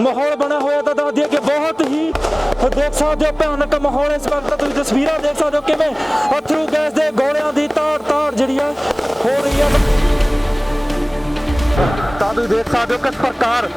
ਮਾਹੌਲ ਬਣਾ ਹੋਇਆ ਤਾਂ ਦੱਸ ਦਈਏ ਕਿ ਬਹੁਤ ਹੀ ਦੇਖ ਸਕਦੇ ਹੋ ਭਿਆਨਕ ਮਾਹੌਲ ਇਸ ਵਕਤ ਤੁਸੀਂ ਤਸਵੀਰਾਂ ਦੇਖ ਸਕਦੇ ਹੋ ਕਿਵੇਂ ਅਥਰੂ ਗੈਸ ਦੇ ਗੋਲਿਆਂ ਦੀ ਤਾੜ ਤਾੜ ਜਿਹੜੀ ਆ ਹੋ ਰਹੀ ਆ। ਤਾਂ ਤੁਸੀਂ ਦੇਖ ਸਕਦੇ ਹੋ ਕਿਸ ਪ੍ਰਕਾਰ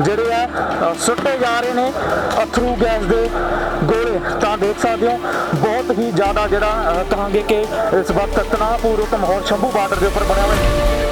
ਜਿਹੜੇ ਆ ਸੁੱਟੇ ਜਾ ਰਹੇ ਨੇ ਅਥਰੂ ਗੈਸ ਦੇ ਗੋਲੇ। ਤਾਂ ਦੇਖ ਸਕਦੇ ਹੋ ਬਹੁਤ ਹੀ ਜ਼ਿਆਦਾ ਜਿਹੜਾ ਕਹਾਂਗੇ ਕਿ ਇਸ ਵਕਤ ਤਣਾਅਪੂਰਵਕ ਮਾਹੌਲ ਸ਼ੰਭੂ ਬਾਰਡਰ ਦੇ ਉੱਪਰ ਬਣਿਆ ਹੋਇਆ।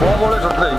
ਬਹੁਤ ਬੋਲੇ ਸੁੱਟਦੇ ਜੀ।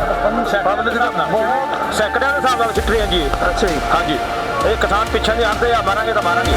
ਪਬਲਿਕ ਦੇ ਹਿਸਾਬ ਨਾਲ। ਬਹੁਤ ਸੈਕਟਰਾਂ ਦੇ ਹਿਸਾਬ ਨਾਲ ਸੁੱਟ ਰਹੇ ਆ ਜੀ। ਇਹ। ਅੱਛਾ ਜੀ। ਹਾਂਜੀ। ਇਹ ਕਿਸਾਨ ਪਿੱਛੇ ਨਹੀਂ ਹਟਦੇ ਆ ਮਾਰਾਂਗੇ ਤਾਂ ਮਾਰਾਂਗੇ।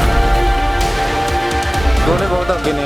ਗੋਲੇ ਬਹੁਤ ਅੱਗੇ ਨੇ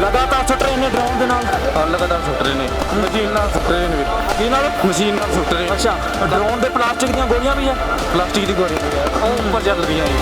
ਲਗਾਤਾਰ ਸੁੱਟ ਰਹੇ ਨੇ ਡਰੋਨ ਦੇ ਨਾਲ। ਲਗਾਤਾਰ ਸੁੱਟ ਰਹੇ ਨੇ। ਮਸ਼ੀਨ ਨਾਲ ਸੁੱਟ ਰਹੇ ਨੇ। ਕੀ ਨਾਲ ਮਸ਼ੀਨ ਨਾਲ ਸੁੱਟ ਰਹੇ ਅੱਛਾ। ਡਰੋਨ ਦੇ ਪਲਾਸਟਿਕ ਦੀਆਂ ਗੋਲੀਆਂ ਵੀ ਆ ਪਲਾਸਟਿਕ ਦੀ ਗੋਲੀ ਉਹ ਉੱਪਰ ਚੱਲ ਰਹੀਆਂ ਜੀ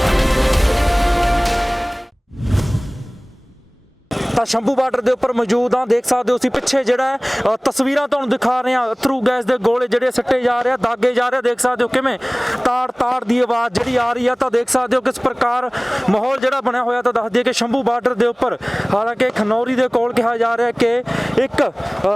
ਤਾਂ ਸ਼ੰਭੂ ਬਾਰਡਰ ਦੇ ਉੱਪਰ ਮੌਜੂਦ ਆ ਦੇਖ ਸਕਦੇ ਹੋ ਅਸੀਂ ਪਿੱਛੇ ਜਿਹੜਾ ਤਸਵੀਰਾਂ ਤੁਹਾਨੂੰ ਦਿਖਾ ਰਹੇ ਆ ਥਰੂ ਗੈਸ ਦੇ ਗੋਲੇ ਜਿਹੜੇ ਸੱਟੇ ਜਾ ਰਹੇ ਆ, ਦਾਗੇ ਜਾ ਰਹੇ ਆ। ਦੇਖ ਸਕਦੇ ਹੋ ਕਿਵੇਂ ਤਾੜ ਤਾੜ ਦੀ ਆਵਾਜ਼ ਜਿਹੜੀ ਆ ਰਹੀ ਆ, ਤਾਂ ਦੇਖ ਸਕਦੇ ਹੋ ਕਿਸ ਪ੍ਰਕਾਰ ਮਾਹੌਲ ਜਿਹੜਾ ਬਣਿਆ ਹੋਇਆ। ਤਾਂ ਦੱਸ ਦਈਏ ਕਿ ਸ਼ੰਭੂ ਬਾਰਡਰ ਦੇ ਉੱਪਰ ਹਾਲਾਂਕਿ ਖਨੌਰੀ ਦੇ ਕੋਲ ਕਿਹਾ ਜਾ ਰਿਹਾ ਕਿ ਇੱਕ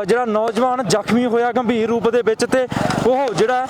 ਜਿਹੜਾ ਨੌਜਵਾਨ ਜ਼ਖਮੀ ਹੋਇਆ ਗੰਭੀਰ ਰੂਪ ਦੇ ਵਿੱਚ ਤੇ ਉਹ ਜਿਹੜਾ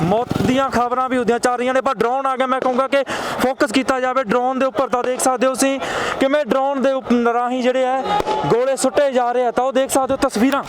ਮੌਤ ਦੀਆਂ ਖਬਰਾਂ ਵੀ ਉਹਦੀਆਂ ਚੱਲ ਰਹੀਆਂ ਨੇ, ਪਰ ਡਰੋਨ ਆ ਗਿਆ। ਮੈਂ ਕਹੂੰਗਾ ਕਿ ਫੋਕਸ ਕੀਤਾ ਜਾਵੇ। ਡਰੋਨ ਦੇ ਉੱਪਰ ਤਾਂ ਦੇਖ ਸਕਦੇ ਹੋ ਤੁਸੀਂ ਕਿਵੇਂ ਡਰੋਨ ਦੇ ਰਾਹੀਂ ਜਿਹੜੇ ਹੈ ਗੋਲੇ ਸੁੱਟੇ ਜਾ ਰਹੇ ਆ। ਤਾਂ ਉਹ ਦੇਖ ਸਕਦੇ ਹੋ ਤਸਵੀਰਾਂ।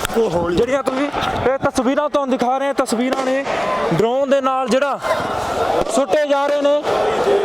ਜਿਹੜੀਆਂ ਤੁਸੀਂ ਇਹ ਤਸਵੀਰਾਂ ਤੁਹਾਨੂੰ ਦਿਖਾ ਰਹੇ ਆ ਤਸਵੀਰਾਂ ਨੇ ਡਰੋਨ ਦੇ ਨਾਲ ਜਿਹੜਾ ਸੁੱਟੇ ਜਾ ਰਹੇ ਨੇ।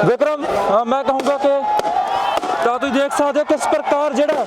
ਵਿਕਰਮ ਮੈਂ ਕਹੂੰਗਾ ਕਿ ਤਾਂ ਤੁਸੀਂ ਦੇਖ ਸਕਦੇ ਹੋ ਕਿਸ ਪ੍ਰਕਾਰ ਜਿਹੜਾ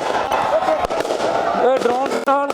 ਡਰੋਨ ਨਾਲ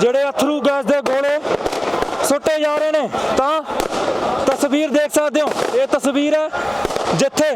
ਜਿਹੜੇ ਅਥਰੂ ਗੈਸ ਦੇ ਗੋਲੇ ਸੁੱਟੇ ਜਾ ਰਹੇ ਨੇ, ਤਾਂ ਤਸਵੀਰ ਦੇਖ ਸਕਦੇ ਹੋ। ਇਹ ਤਸਵੀਰ ਹੈ ਜਿੱਥੇ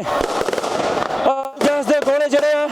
ਗੈਸ ਦੇ ਗੋਲੇ ਜਿਹੜੇ ਆ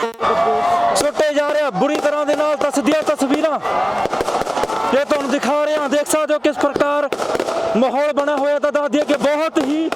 ਸੁੱਟੇ ਜਾ ਰਹੇ ਆ। ਬੁਰੀ ਤਰ੍ਹਾਂ ਦੇ ਨਾਲ ਤਸਦੀਆਂ ਤਸਵੀਰਾਂ ਇਹ ਤੁਹਾਨੂੰ ਦਿਖਾ ਰਹੇ ਹਾਂ। ਦੇਖ ਸਕਦੇ ਹੋ ਕਿਸ ਪ੍ਰਕਾਰ ਮਾਹੌਲ ਬਣਾ ਹੋਇਆ ਤਾਂ ਦੱਸ ਦਈਏ ਕਿ ਬਹੁਤ ਹੀ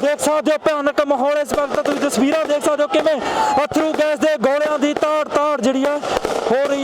ਦੇਖ ਸਕਦੇ ਹੋ ਭਿਆਨਕ ਮਾਹੌਲ ਇਸ ਵਕਤ ਤੁਸੀਂ ਤਸਵੀਰਾਂ ਦੇਖ ਸਕਦੇ ਹੋ ਕਿਵੇਂ ਅਥਰੂ ਗੈਸ ਦੇ ਗੋਲਿਆਂ ਦੀ ਤਾੜ ਤਾੜ ਜਿਹੜੀ ਆ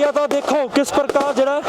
ਆ ਤਾਂ ਦੇਖੋ ਕਿਸ ਪ੍ਰਕਾਰ ਜਿਹੜਾ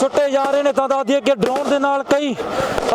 ਸੁੱਟੇ ਜਾ ਰਹੇ ਨੇ ਤਾਂ ਦੱਸ ਦਈਏ ਕਿ ਡਰੋਨ ਦੇ ਨਾਲ ਕਈ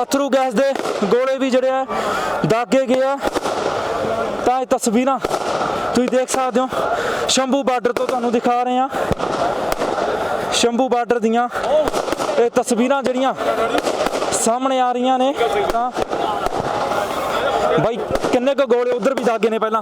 ਅਥਰੂ ਗੈਸ ਦੇ ਗੋਲੇ ਵੀ ਜਿਹੜੇ ਆ ਦਾਗੇ ਗਏ ਆ। ਤਾਂ ਇਹ ਤਸਵੀਰਾਂ ਤੁਸੀਂ ਦੇਖ ਸਕਦੇ ਹੋ। ਸ਼ੰਭੂ ਬਾਰਡਰ ਤੋਂ ਤੁਹਾਨੂੰ ਦਿਖਾ ਰਹੇ ਆ ਸ਼ੰਭੂ ਬਾਰਡਰ ਦੀਆਂ ਇਹ ਤਸਵੀਰਾਂ ਜਿਹੜੀਆਂ ਸਾਹਮਣੇ ਆ ਰਹੀਆਂ ਨੇ ਤਾਂ ਬਾਈ ਕਿੰਨੇ ਕੁ ਗੋਲੇ ਉਧਰ ਵੀ ਦਾਗੇ ਨੇ ਪਹਿਲਾਂ?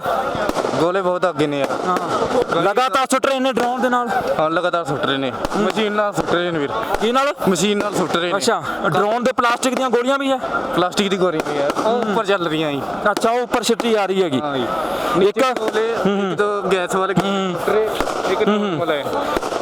ਗੋਲੇ ਬਹੁਤ ਅੱਗੇ ਨੇ ਯਾਰ। ਲਗਾਤਾਰ ਸੁੱਟ ਰਹੇ ਨੇ ਡਰੋਨ ਦੇ ਨਾਲ? ਔਰ ਲਗਾਤਾਰ ਸੁੱਟ ਰਹੇ ਨੇ। ਮਸ਼ੀਨ ਨਾਲ ਸੁੱਟ ਰਹੇ ਨੇ ਵੀਰ। ਕੀ ਨਾਲ? ਮਸ਼ੀਨ ਨਾਲ ਸੁੱਟ ਰਹੇ ਨੇ। ਅੱਛਾ ਡਰੋਨ ਦੇ ਪਲਾਸਟਿਕ ਦੀਆਂ ਗੋਲੀਆਂ ਵੀ ਆ ਪਲਾਸਟਿਕ ਦੀ ਗੋਲੀ ਨੇ ਯਾਰ ਉਹ ਉੱਪਰ ਚੱਲ ਰਹੀਆਂ ਜੀ। ਅੱਛਾ ਉਹ ਉੱਪਰ ਛਿੱਟੀ ਆ ਰਹੀ ਹੈਗੀ। ਹਾਂ ਜੀ। ਇੱਕ ਗੋਲੇ ਇੱਕ ਤਾਂ ਗੈਸ ਵਾਲੇ ਸੁੱਟ ਰਹੇ ਇੱਕ ਨੋਰਮਲ ਹੈ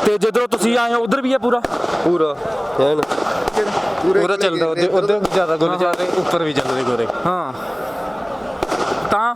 ਤੇ ਜਦੋਂ ਤੁਸੀਂ ਆਏ ਹੋ ਉਧਰ ਵੀ ਹੈ ਪੂਰਾ? ਪੂਰਾ। ਐਨ ਪੂਰਾ ਚੱਲਦਾ ਉਹਦੇ ਉਹਦੇ ਵੀ ਜ਼ਿਆਦਾ ਗੋਲੇ ਚੱਲ ਰਹੇ ਉੱਪਰ ਵੀ ਚੱਲ ਰਹੇ ਗੋਲੇ। ਹਾਂ। ਤਾਂ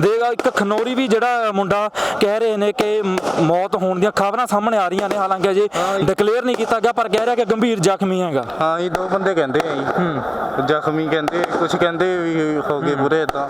ਦੇਗਾ ਇੱਕ ਖਨੌਰੀ ਵੀ ਜਿਹੜਾ ਮੁੰਡਾ ਕਹਿ ਰਹੇ ਨੇ ਕਿ ਮੌਤ ਹੋਣ ਦੀਆਂ ਖਬਰਾਂ ਸਾਹਮਣੇ ਆ ਰਹੀਆਂ ਨੇ। ਹਾਲਾਂਕਿ ਅਜੇ ਡਿਕਲੇਅਰ ਨਹੀਂ ਕੀਤਾ ਗਿਆ ਪਰ ਕਹਿ ਰਿਹਾ ਕਿ ਗੰਭੀਰ ਜ਼ਖਮੀ ਹੈਗਾ। ਹਾਂ ਜੀ ਦੋ ਬੰਦੇ ਕਹਿੰਦੇ ਆ ਜੀ। ਜ਼ਖਮੀ ਕਹਿੰਦੇ ਕੁਝ ਕਹਿੰਦੇ ਵੀ ਹੋ ਗਏ ਬੁਰੇ ਤਾਂ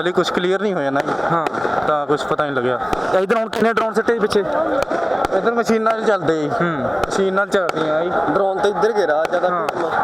ਹਲੇ ਕੁਝ ਕਲੀਅਰ ਨਹੀਂ ਹੋਇਆ ਨਾ ਜੀ। ਹਾਂ। ਤਾਂ ਕੁਝ ਪਤਾ ਨਹੀਂ ਲੱਗਿਆ। ਇਧਰ ਹੁਣ ਕਿੰਨੇ ਡਰੋਨ ਸਿੱਟੇ ਪਿੱਛੇ? ਇਧਰ ਮਸ਼ੀਨਾਂ ਨਾਲ ਚੱਲਦੇ ਜੀ। ਮਸ਼ੀਨ ਨਾਲ ਚੱਲ ਰਹੀਆਂ ਜੀ। ਡਰੋਨ ਤੇ ਇੱਧਰ ਘੇਰਾ ਜ਼ਿਆਦਾ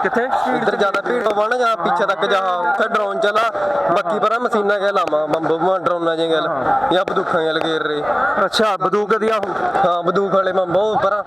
ਕਿੱਥੇ? ਇੱਧਰ ਜ਼ਿਆਦਾ ਭੀੜ ਜਾ ਪਿੱਛੇ ਤੱਕ ਜਾ ਉੱਥੇ ਡਰੋਨ ਚਲਾ। ਬਾਕੀ ਪਰਾਂ ਮਸ਼ੀਨਾਂ ਕੇ ਲਾਵਾਂ ਬੰਬ ਬੰਬ ਡਰੋਨਾਂ ਜੇ ਗੱਲ। ਜਾਂ ਬੰਦੂਕਾਂ ਗੱਲ ਘੇਰ ਰਹੇ। ਅੱਛਾ ਬਦੂਕ ਦੀਆਂ ਹਾਂ ਬੰਦੂਕ ਵਾਲੇ ਬੰਬ ਉਹ ਪਰਾਂ।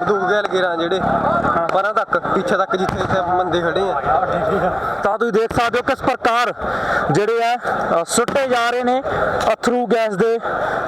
ਬੰਦੂਕ ਗੱਲ ਘੇਰਾਂ ਜਿਹੜੇ ਪਰਾਂ ਤੱਕ ਪਿੱਛੇ ਤੱਕ ਜਿੱਥੇ ਇੱਥੇ ਬੰਦੇ ਖੜੇ ਆ। ਤਾਂ ਤੁਸੀਂ ਦੇਖ ਸਕਦੇ ਹੋ ਕਿਸ ਪ੍ਰਕਾਰ ਜਿਹੜੇ ਆ ਸੁੱਟੇ ਜਾ ਰਹੇ ਨੇ ਅਥਰੂ ਗੈਸ ਦੇ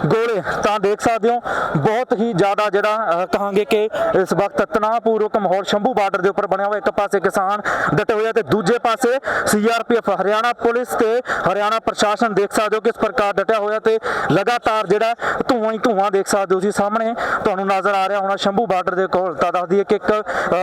ਗੋਲੇ। ਤਾਂ ਦੇਖ ਸਕਦੇ ਹੋ ਬਹੁਤ ਹੀ ਜ਼ਿਆਦਾ ਜਿਹੜਾ ਕਹਾਂਗੇ ਕਿ ਇਸ ਵਕਤ ਤਣਾਅਪੂਰਵਕ ਮਾਹੌਲ ਸ਼ੰਭੂ ਬਾਰਡਰ ਦੇ ਉੱਪਰ ਬਣਿਆ ਹੋਇਆ। ਇੱਕ ਪਾਸੇ ਕਿਸਾਨ ਡਟੇ ਹੋਏ ਤੇ ਦੂਜੇ ਪਾਸੇ ਸੀਆਰਪੀਐਫ ਹਰਿਆਣਾ ਪੁਲਿਸ ਤੇ ਹਰਿਆਣਾ ਪ੍ਰਸ਼ਾਸਨ। ਦੇਖ ਸਕਦੇ ਹੋ ਕਿਸ ਪ੍ਰਕਾਰ ਡਟਿਆ ਹੋਇਆ ਤੇ ਲਗਾਤਾਰ ਜਿਹੜਾ ਧੂਆਂ ਹੀ ਧੂਆਂ ਦੇਖ ਸਕਦੇ ਹੋ ਤੁਸੀਂ ਸਾਹਮਣੇ ਤੁਹਾਨੂੰ ਨਜ਼ਰ ਆ ਰਿਹਾ ਹੋਣਾ ਸ਼ੰਭੂ ਬਾਰਡਰ ਦੇ ਕੋਲ। ਤਾਂ ਦੱਸਦੀ ਹੈ ਕਿ ਇੱਕ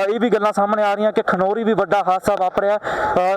ਇਹ ਵੀ ਗੱਲਾਂ ਸਾਹਮਣੇ ਆ ਰਹੀਆਂ ਕਿ ਖਨੌਰੀ ਵੀ ਵੱਡਾ ਹਾਦਸਾ ਵਾਪਰਿਆ।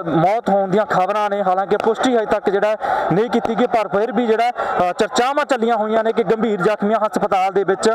ਮੌਤ ਹੋਣ ਦੀਆਂ ਖਬਰਾਂ ਨੇ। ਹਾਲਾਂਕਿ ਪੁਸ਼ਟੀ ਹਜੇ ਤੱਕ ਜਿਹੜਾ ਨਹੀਂ ਕੀਤੀ ਗਈ ਪਰ ਫਿਰ ਵੀ ਜਿਹੜਾ ਚਰਚਾਵਾਂ ਚੱਲੀਆਂ ਹੋਈਆਂ ਨੇ ਕਿ ਗੰਭੀਰ ਜ਼ਖਮੀਆਂ ਹਸਪਤਾਲ ਦੇ ਵਿੱਚ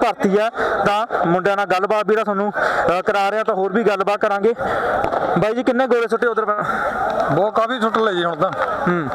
ਭਰਤੀ ਹੈ। ਤਾਂ ਮੁੰਡਿਆਂ ਨਾਲ ਗੱਲਬਾਤ ਵੀ ਜਿਹੜਾ ਤੁਹਾਨੂੰ ਕਰਾ ਰਿਹਾ ਤਾਂ ਹੋਰ ਵੀ ਗੱਲਬਾਤ ਕਰਾਂਗੇ। ਬਾਈ ਜੀ ਕਿੰਨੇ ਗੋਲੇ ਸੁੱਟੇ ਉਧਰ? ਬਹੁਤ ਕਾਫੀ ਸੁੱਟ ਲਏ ਜੀ ਹੁਣ ਤਾਂ।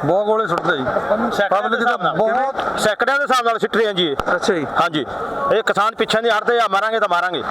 ਬਹੁਤ ਗੋਲੇ ਸੁੱਟਦੇ ਜੀ। ਪਬਲਿਕ ਦਾ ਬਹੁਤ ਸੈਕਟਰਾਂ ਦੇ ਹਿਸਾਬ ਨਾਲ ਸੁੱਟ ਰਹੇ ਜੀ। ਅੱਛਾ ਜੀ। ਹਾਂਜੀ। ਇਹ ਕਿਸਾਨ ਪਿੱਛੇ ਨਹੀਂ ਹਟਦੇ ਆ ਮਾਰਾਂਗੇ ਤਾਂ ਮਾਰਾਂਗੇ।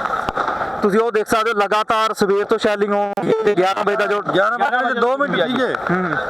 ਤੁਸੀਂ ਉਹ ਦੇਖ ਸਕਦੇ ਹੋ ਲਗਾਤਾਰ ਸਵੇਰ ਤੋਂ ਸ਼ੈਲਿੰਗ ਹੋ ਰਹੀ ਹੈ ਤੇ 11 ਵਜੇ ਦਾ ਜੋ 11 ਵਜੇ 2 ਮਿੰਟ ਹੈ।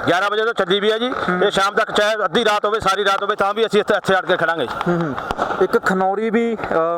11 ਵਜੇ ਤੋਂ ਚੱਲੀ ਵੀ ਹੈ ਜੀ। ਤੇ ਸ਼ਾਮ ਤੱਕ ਚਾਹੇ ਅੱਧੀ ਰਾਤ ਹੋਵੇ ਸਾਰੀ ਰਾਤ ਹੋਵੇ ਤਾਂ ਵੀ ਅਸੀਂ ਇੱਥੇ ਇੱਥੇ ਅੜ ਕੇ ਖੜਾਂਗੇ ਇੱਕ ਖਨੌਰੀ ਵੀ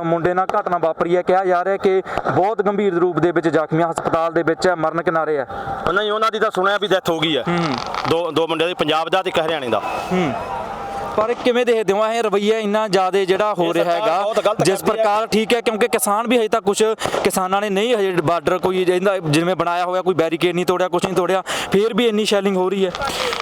ਮੁੰਡੇ ਨਾਲ ਘਟਨਾ ਵਾਪਰੀ ਹੈ। ਕਿਹਾ ਜਾ ਰਿਹਾ ਕਿ ਬਹੁਤ ਗੰਭੀਰ ਰੂਪ ਦੇ ਵਿੱਚ ਜ਼ਖਮੀ ਹੈ, ਹਸਪਤਾਲ ਦੇ ਵਿੱਚ ਹੈ ਮਰਨ ਕਿਨਾਰੇ ਹੈ। ਉਹਨਾਂ ਦੀ ਤਾਂ ਸੁਣਿਆ ਵੀ ਡੈਥ ਹੋ ਗਈ ਹੈ। ਦੋ ਦੋ ਮੁੰਡੇ ਦੀ ਪੰਜਾਬ ਦਾ ਤੇ ਇੱਕ ਹਰਿਆਣੇ ਦਾ। ਪਰ ਇਹ ਕਿਵੇਂ ਦੇਖਦੇ ਹੋ? ਇਹ ਰਵਈਆ ਇੰਨਾ ਜ਼ਿਆਦਾ ਜਿਹੜਾ ਹੋ ਰਿਹਾ ਹੈਗਾ। ਗਲਤ ਜਿਸ। ਪ੍ਰਕਾਰ ਠੀਕ ਹੈ ਕਿਉਂਕਿ ਕਿਸਾਨ ਵੀ ਹਜੇ ਤੱਕ ਕੁਝ ਕਿਸਾਨਾਂ ਨੇ ਨਹੀਂ ਹਜੇ ਬਾਰਡਰ ਕੋਈ ਇਹਦਾ ਜਿਵੇਂ ਬਣਾਇਆ ਹੋਇਆ ਕੋਈ ਬੈਰੀਕੇਡ ਨਹੀਂ ਤੋੜਿਆ ਕੁਝ ਨਹੀਂ ਤੋੜਿਆ ਫਿਰ ਵੀ ਇੰਨੀ ਸ਼ੈਲਿੰਗ ਹੋ ਰਹੀ ਹੈ।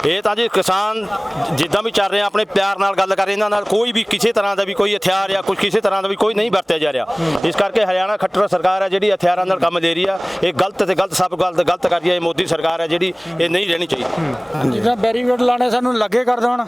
ਇਹ ਤਾਂ ਜੀ ਕਿਸਾਨ ਜਿੱਦਾਂ ਵੀ ਚੱਲ ਰਹੇ ਆ ਆਪਣੇ ਪਿਆਰ ਨਾਲ ਗੱਲ ਕਰ ਰਹੇ ਇਹਨਾਂ ਨਾਲ ਕੋਈ ਵੀ ਕਿਸੇ ਤਰ੍ਹਾਂ ਦਾ ਵੀ ਕੋਈ ਹਥਿਆਰ ਜਾਂ ਕੁਝ ਕਿਸੇ ਤਰ੍ਹਾਂ ਦਾ ਵੀ ਕੋਈ ਨਹੀਂ ਵਰਤਿਆ ਜਾ ਰਿਹਾ। ਇਸ ਕਰਕੇ ਹਰਿਆਣਾ ਖੱਟਰ ਸਰਕਾਰ ਹੈ ਜਿਹੜੀ ਹਥਿਆਰਾਂ ਨਾਲ ਕੰਮ ਦੇ ਰਹੀ ਆ। ਇਹ ਗਲਤ ਤੇ ਗਲਤ ਸਭ ਗਲਤ ਗਲਤ ਕਰ ਰਹੀ ਹੈ ਇਹ ਮੋਦੀ ਸਰਕਾਰ ਹੈ ਜਿਹੜੀ ਇਹ ਨਹੀਂ ਰਹਿਣੀ ਚਾਹੀਦੀ। ਜਿੱਦਾਂ ਬੈਰੀਕੇਡ ਲਾਣੇ ਸਾਨੂੰ ਲੱਗੇ ਕਰ ਦੇਣ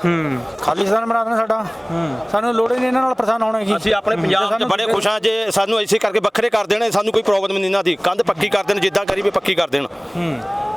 ਖਾਲਿਸਤਾਨ ਬਣਾ ਦੇਣ ਸਾਡਾ। ਸਾਨੂੰ ਲੋੜ ਹੀ ਨਹੀਂ ਇਹਨਾਂ ਨਾਲ ਪਰੇਸ਼ਾਨ ਹੋਣੇ ਕੀ ਅਸੀਂ ਆਪਣੇ ਪੰਜਾਬ 'ਚ ਬੜੇ ਖੁਸ਼ ਹਾਂ ਜੇ ਸਾਨੂੰ ਇਸੇ ਕਰਕੇ ਵੱਖਰੇ ਕਰ ਦੇਣ ਸਾਨੂੰ ਕੋਈ ਪ੍ਰੋਬਲਮ ਨਹੀਂ ਇਹਨਾਂ ਦੀ। ਕੰਧ ਪੱਕੀ ਕਰ ਦੇਣ ਜਿੱਦਾਂ ਕਰੀ ਵੀ ਪੱਕੀ ਕਰ ਦੇਣ।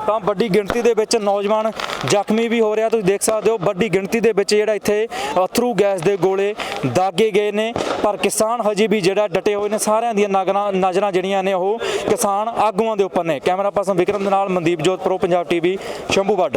ਤਾਂ ਵੱਡੀ ਗਿਣਤੀ ਦੇ ਵਿੱਚ ਨੌਜਵਾਨ ਜ਼ਖਮੀ ਵੀ ਹੋ ਰਿਹਾ ਤੁਸੀਂ ਦੇਖ ਸਕਦੇ ਹੋ ਵੱਡੀ ਗਿਣਤੀ ਦੇ ਵਿੱਚ ਜਿਹੜਾ ਇੱਥੇ ਅਥਰੂ ਗੈਸ ਦੇ ਗੋਲੇ ਦਾਗੇ ਗਏ ਨੇ। ਪਰ ਕਿਸਾਨ ਹਜੇ ਵੀ ਜਿਹੜਾ ਡਟੇ ਹੋਏ ਨੇ ਸਾਰਿਆਂ ਦੀਆਂ ਨਗਰਾਂ ਨਜ਼ਰਾਂ ਜਿਹੜੀਆਂ ਨੇ ਉਹ ਕਿਸਾਨ ਆਗੂਆਂ ਦੇ ਉੱਪਰ ਨੇ। ਕੈਮਰਾ ਪਰਸਨ ਵਿਕਰਮ ਦੇ ਨਾਲ Mandeep Jot pro Punjab TV Shambhu border.